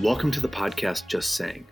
Welcome to the podcast Just Saying.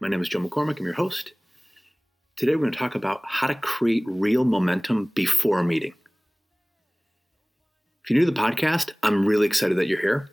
My name is Joe McCormick. I'm your host. Today we're going to talk about how to create real momentum before a meeting. If you're new to the podcast, I'm really excited that you're here.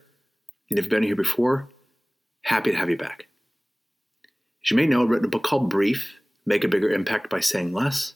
And if you've been here before, happy to have you back. As you may know, I've written a book called Brief Make a Bigger Impact by Saying Less.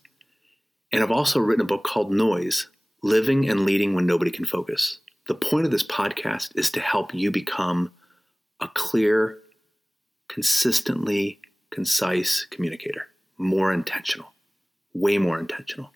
And I've also written a book called Noise Living and Leading When Nobody Can Focus. The point of this podcast is to help you become a clear, consistently concise communicator, more intentional, way more intentional.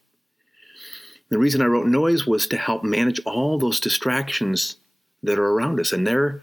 The reason I wrote Noise was to help manage all those distractions that are around us, and they're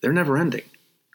they're never ending.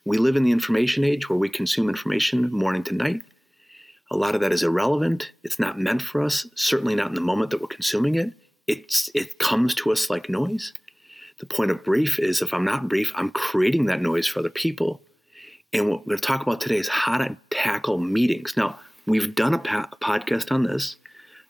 We live in the information age where we consume information morning to night. A lot of that is irrelevant. It's not meant for us, certainly not in the moment that we're consuming it. It's it comes to us like noise. The point of brief is if I'm not brief, I'm creating that noise for other people. And what we're going to talk about today is how to tackle meetings. Now, we've done a, a podcast on this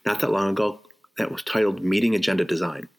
not that long ago that was titled Meeting Agenda Design.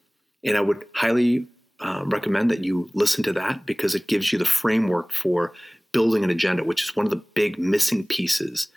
And I would highly uh, recommend that you listen to that because it gives you the framework for building an agenda, which is one of the big missing pieces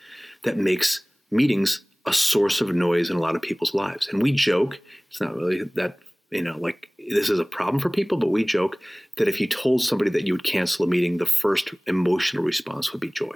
that makes meetings a source of noise in a lot of people's lives. And we joke, it's not really that, you know, like this is a problem for people, but we joke that if you told somebody that you would cancel a meeting, the first emotional response would be joy.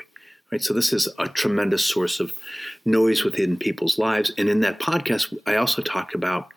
Right? So this is a tremendous source of noise within people's lives. And in that podcast, I also talked about,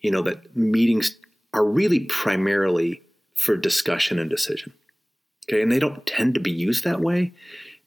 you know, that meetings are really primarily for discussion and decision. Okay, and they don't tend to be used that way.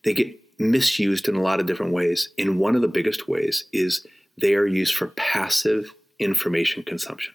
They get misused in a lot of different ways. And one of the biggest ways is they are used for passive information consumption.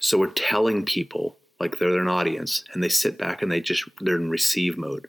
So we're telling people like they're an audience and they sit back and they just they're in receive mode.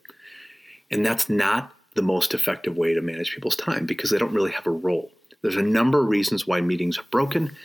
And that's not the most effective way to manage people's time because they don't really have a role. There's a number of reasons why meetings are broken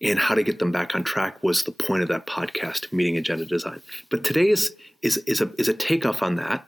and how to get them back on track was the point of that podcast, Meeting Agenda Design. But today is is is a is a takeoff on that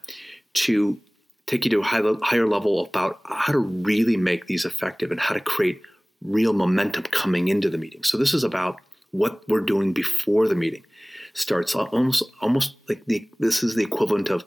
to take you to a high, higher level about how to really make these effective and how to create real momentum coming into the meeting. So this is about what we're doing before the meeting starts. Almost almost like the this is the equivalent of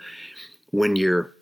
when you're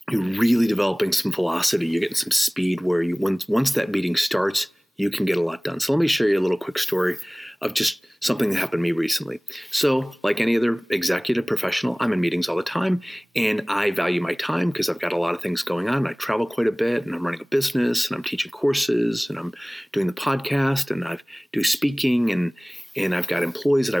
you're really developing some velocity, you're getting some speed where you once once that meeting starts, you can get a lot done. So let me share you a little quick story of just something that happened to me recently. So, like any other executive professional, I'm in meetings all the time and I value my time because I've got a lot of things going on. I travel quite a bit and I'm running a business and I'm teaching courses and I'm doing the podcast and I've do speaking and and I've got employees that I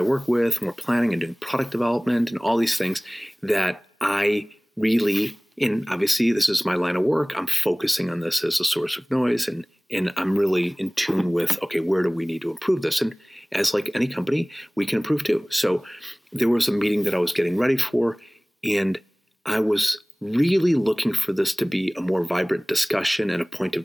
work with and we're planning and doing product development and all these things that I really and obviously this is my line of work i'm focusing on this as a source of noise and and i'm really in tune with okay where do we need to improve this and as like any company we can improve too. So there was a meeting that i was getting ready for and i was really looking for this to be a more vibrant discussion and a point of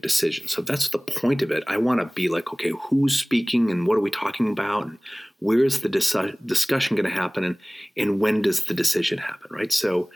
decision. So that's the point of it. I want to be like okay who's speaking and what are we talking about and where's the dis- discussion going to happen and and when does the decision happen right? So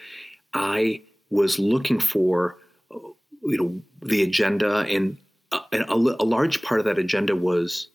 i was looking for uh, you know the agenda and uh, a, a, a, large part of that agenda was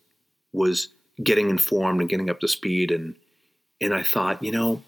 was getting informed and getting up to speed and and I thought you know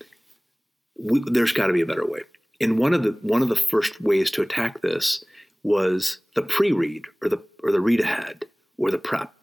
we, there's got to be a better way and one of the one of the first ways to attack this was the pre-read or the or the read ahead or the prep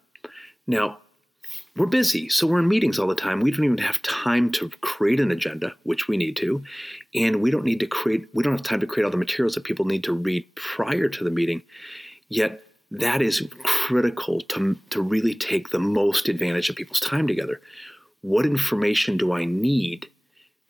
now we're busy, so we're in meetings all the time. We don't even have time to create an agenda, which we need to, and we don't need to create. We don't have time to create all the materials that people need to read prior to the meeting. Yet that is critical to to really take the most advantage of people's time together. What information do I need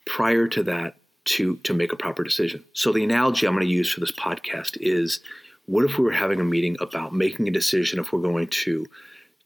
prior to that to to make a proper decision? So the analogy I'm going to use for this podcast is: What if we were having a meeting about making a decision if we're going to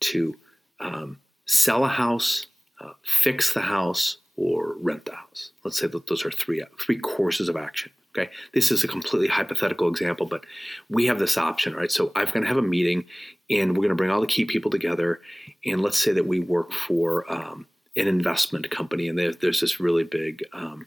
to um, sell a house, uh, fix the house, or rent the house. Let's say that those are three three courses of action. Okay, this is a completely hypothetical example, but we have this option, right? So I'm going to have a meeting, and we're going to bring all the key people together, and let's say that we work for um, an investment company, and there's, this really big. Um,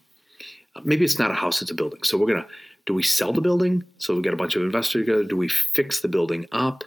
maybe it's not a house; it's a building. So we're going to do we sell the building? So we get a bunch of investors together. Do we fix the building up,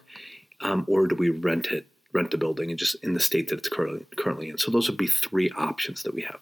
um, or do we rent it rent the building and just in the state that it's currently currently in. So those would be three options that we have.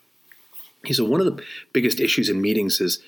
So one of the biggest issues in meetings is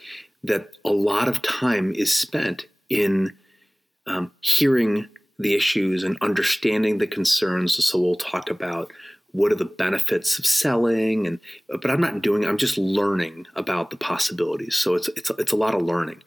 that a lot of time is spent in um, hearing the issues and understanding the concerns. So we'll talk about what are the benefits of selling and but I'm not doing I'm just learning about the possibilities. So it's it's it's a lot of learning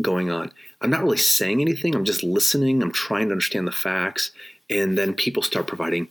going on. I'm not really saying anything. I'm just listening. I'm trying to understand the facts and then people start providing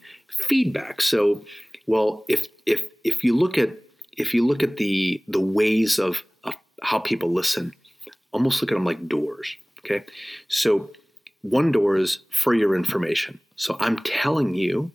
feedback. So well, if if if you look at if you look at the the ways of, how people listen, almost look at them like doors. Okay, so one door is for your information. So I'm telling you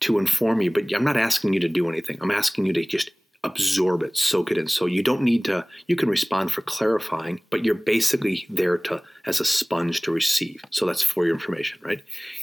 to inform you, but I'm not asking you to do anything. I'm asking you to just absorb it, soak it in. So you don't need to, you can respond for clarifying, but you're basically there to, as a sponge to receive. So that's for your information, right?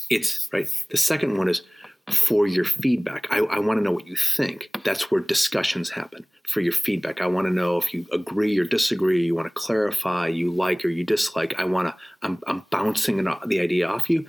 It's, right? The second one is for your feedback. I, I want to know what you think. That's where discussions happen for your feedback. I want to know if you agree or disagree, you want to clarify, you like or you dislike. I want to, I'm, I'm bouncing the idea off you.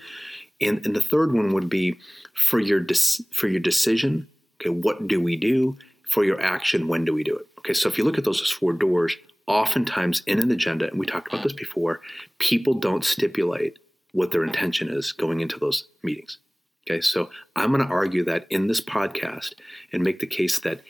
And, and the third one would be for your, for your decision. Okay, what do we do? For your action, when do we do it? Okay, so if you look at those as four doors, oftentimes in an agenda, and we talked about this before, people don't stipulate what their intention is going into those meetings. Okay, so I'm going to argue that in this podcast and make the case that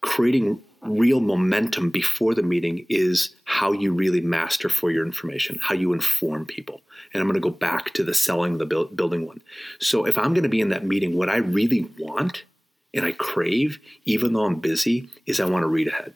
creating real momentum before the meeting is how you really master for your information, how you inform people. And I'm going to go back to the selling the building one. So if I'm going to be in that meeting, what I really want and I crave, even though I'm busy, is I want to read ahead.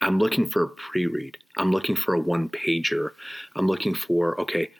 I'm looking for a pre read. I'm looking for a one pager. I'm looking for, okay,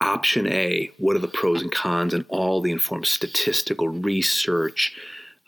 option A, what are the pros and cons and all the informed statistical research.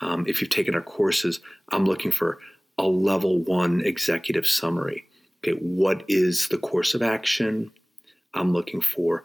Um, if you've taken our courses, I'm looking for a level one executive summary. Okay, what is the course of action? I'm looking for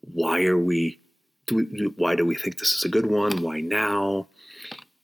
why are we, do we why do we think this is a good one? Why now?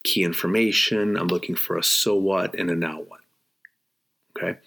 Key information. I'm looking for a so what and a now what. Okay,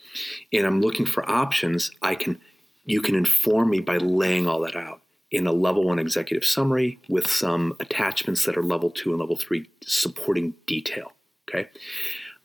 and I'm looking for options. I can you can inform me by laying all that out in a level one executive summary with some attachments that are level two and level three supporting detail. Okay.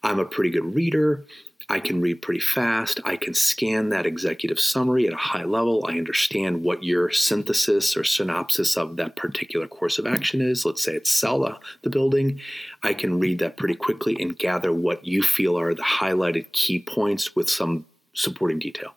I'm a pretty good reader. I can read pretty fast. I can scan that executive summary at a high level. I understand what your synthesis or synopsis of that particular course of action is. Let's say it's sell the, the building. I can read that pretty quickly and gather what you feel are the highlighted key points with some supporting detail.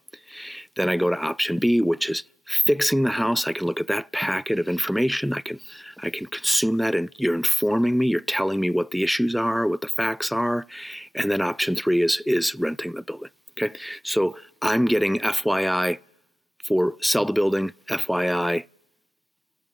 Then I go to option B, which is fixing the house. I can look at that packet of information. I can I can consume that and you're informing me, you're telling me what the issues are, what the facts are. And then option three is is renting the building. Okay. So I'm getting FYI for sell the building, FYI,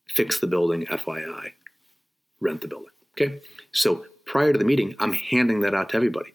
fix the building, FYI, rent the building. Okay. So prior to the meeting, I'm handing that out to everybody.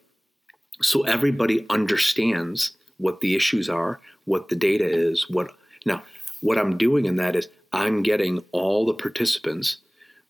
So everybody understands what the issues are, what the data is, what now what I'm doing in that is I'm getting all the participants,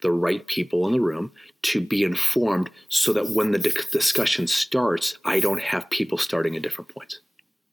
the right people in the room, to be informed so that when the discussion starts, I don't have people starting at different points.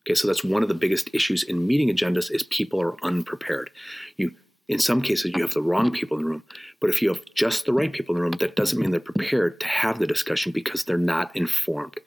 Okay, so that's one of the biggest issues in meeting agendas is people are unprepared. You in some cases you have the wrong people in the room but if you have just the right people in the room that doesn't mean they're prepared to have the discussion because they're not informed.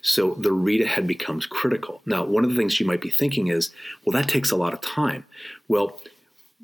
So the read ahead becomes critical. Now one of the things you might be thinking is well that takes a lot of time. Well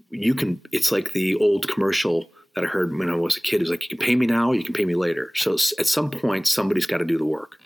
you can it's like the old commercial that i heard when i was a kid. Is like you can pay me now you can pay me later. So at some point somebody's got to do the work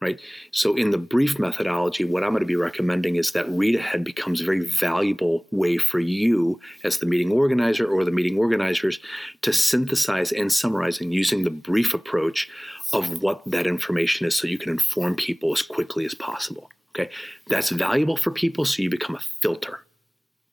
right? So in the brief methodology, what I'm going to be recommending is that read ahead becomes a very valuable way for you as the meeting organizer or the meeting organizers to synthesize and summarize and using the brief approach of what that information is so you can inform people as quickly as possible. Okay. That's valuable for people so you become a filter.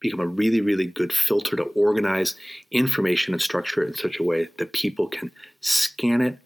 Become a really, really good filter to organize information and structure it in such a way that people can scan it,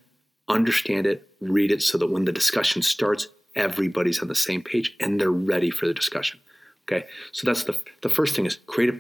understand it, read it so that when the discussion starts, everybody's on the same page and they're ready for the discussion. Okay, so that's the, the first thing is create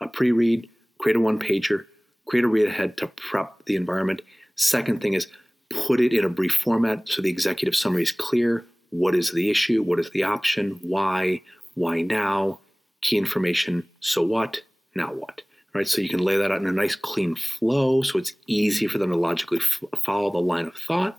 a, a pre read, create a one pager, create a read ahead to prep the environment. Second thing is put it in a brief format so the executive summary is clear. What is the issue? What is the option? Why? Why now? Key information. So what? Now what? Right? So you can lay that out in a nice clean flow so it's easy for them to logically f- follow the line of thought.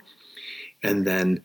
And then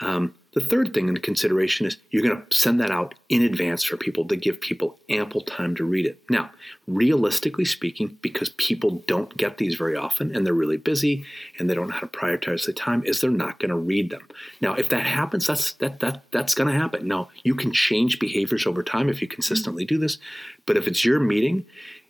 Um, the third thing in consideration is you're going to send that out in advance for people to give people ample time to read it. Now, realistically speaking, because people don't get these very often and they're really busy and they don't know how to prioritize the time, is they're not going to read them. Now, if that happens, that's that that that's going to happen. Now, you can change behaviors over time if you consistently do this, but if it's your meeting,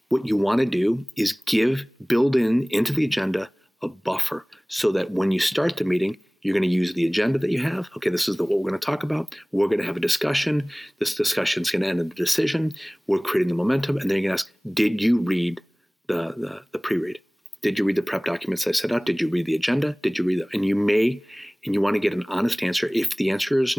what you want to do is give build in into the agenda a buffer so that when you start the meeting, you're going to use the agenda that you have. Okay, this is the, what we're going to talk about. We're going to have a discussion. This discussion is going to end in a decision. We're creating the momentum, and then you're going to ask, did you read the, the, the pre-read? Did you read the prep documents I set out? Did you read the agenda? Did you read them? And you may, and you want to get an honest answer. If the answer is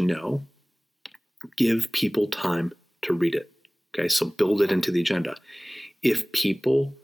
no, give people time to read it. Okay, so build it into the agenda. If people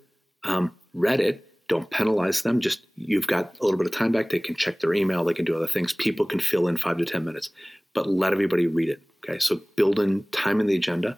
um, read it don't penalize them. Just you've got a little bit of time back. They can check their email. They can do other things. People can fill in five to 10 minutes, but let everybody read it. Okay. So build in time in the agenda.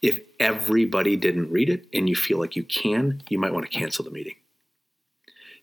If everybody didn't read it and you feel like you can, you might want to cancel the meeting.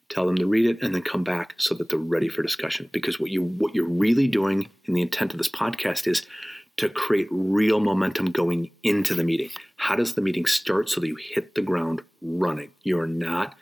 Tell them to read it and then come back so that they're ready for discussion. Because what you what you're really doing in the intent of this podcast is to create real momentum going into the meeting. How does the meeting start so that you hit the ground running? You're not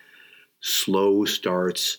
slow starts,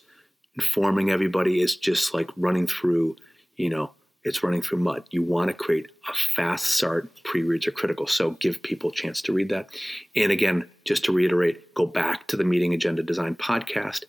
informing everybody is just like running through, you know, it's running through mud. You want to create a fast start. Pre-reads are critical. So give people a chance to read that. And again, just to reiterate, go back to the meeting agenda design podcast.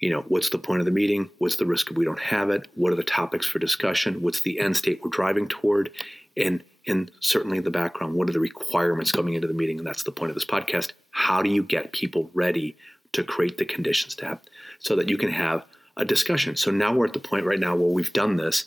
You know, what's the point of the meeting? What's the risk if we don't have it? What are the topics for discussion? What's the end state we're driving toward? And and certainly in the background, what are the requirements coming into the meeting? And that's the point of this podcast. How do you get people ready to create the conditions to have so that you can have a discussion. So now we're at the point right now where we've done this.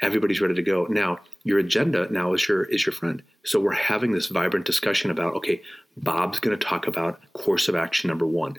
Everybody's ready to go. Now your agenda now is your is your friend. So we're having this vibrant discussion about okay, Bob's going to talk about course of action number one,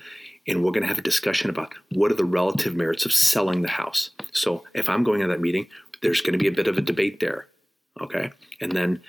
and we're going to have a discussion about what are the relative merits of selling the house. So if I'm going to that meeting, there's going to be a bit of a debate there, okay, and then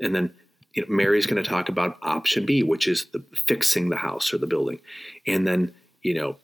and then you know, Mary's going to talk about option B, which is the fixing the house or the building, and then you know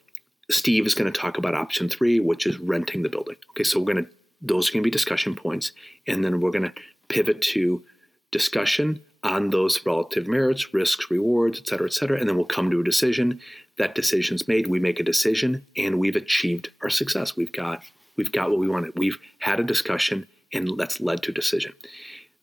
Steve is going to talk about option three, which is renting the building. Okay, so we're going to those are going to be discussion points, and then we're going to pivot to discussion on those relative merits, risks, rewards, et cetera, et cetera, and then we'll come to a decision. That decision's made. We make a decision, and we've achieved our success. We've got we've got what we wanted. We've had a discussion, and that's led to a decision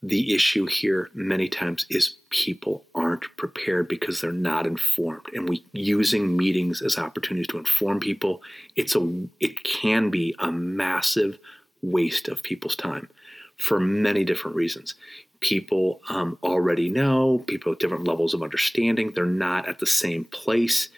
the issue here many times is people aren't prepared because they're not informed and we using meetings as opportunities to inform people it's a it can be a massive waste of people's time for many different reasons people um, already know people at different levels of understanding they're not at the same place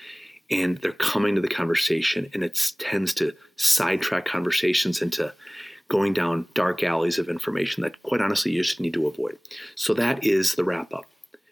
and they're coming to the conversation and it tends to sidetrack conversations into going down dark alleys of information that, quite honestly, you just need to avoid. So that is the wrap up.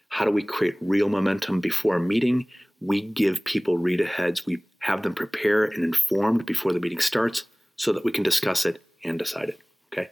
How do we create real momentum before a meeting? We give people read aheads. We have them prepare and informed before the meeting starts so that we can discuss it and decide it. Okay.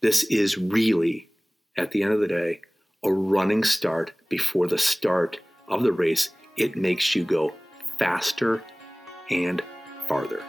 This is really, at the end of the day, a running start before the start of the race. It makes you go faster and farther.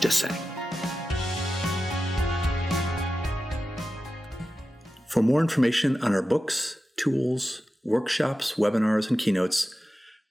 Just saying. For more information on our books, tools, workshops, webinars, and keynotes,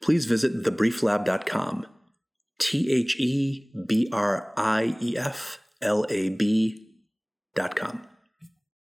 please visit thebrieflab.com. T H E B R I E F L A B.com.